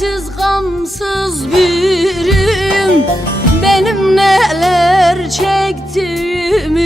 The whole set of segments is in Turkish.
Dertsiz gamsız birim. Benim neler çektiğimi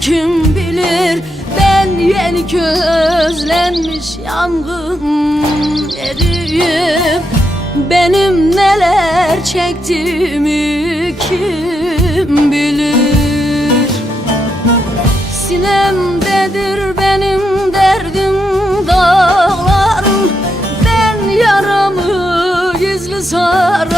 kim bilir? Ben yeni közlenmiş yangın eriyim. Benim neler çektiğimi kim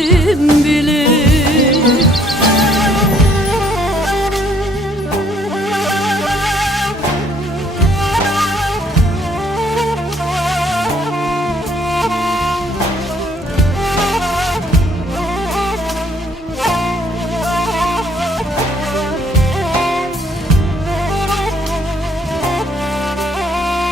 kim bilir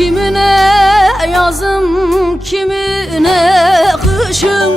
kimine yazım kimine kışım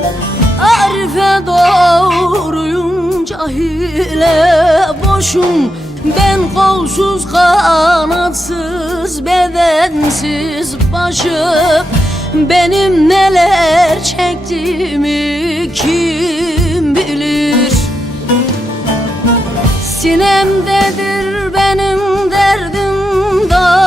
Arife doğruyum cahile boşum. Ben kolsuz kanatsız bedensiz başım. Benim neler çektiğimi kim bilir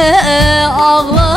gece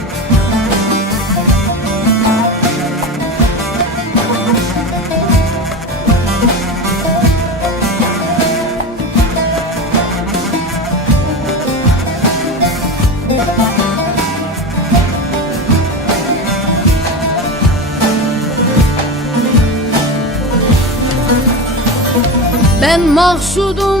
Ben maksudum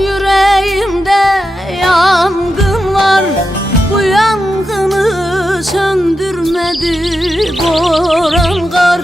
yüreğimde yangın var Bu yangını söndürmedi boran kar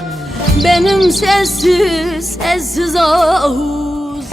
Benim sessiz sessiz ahuzarım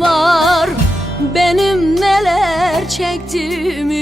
var. Benim neler çektiğimi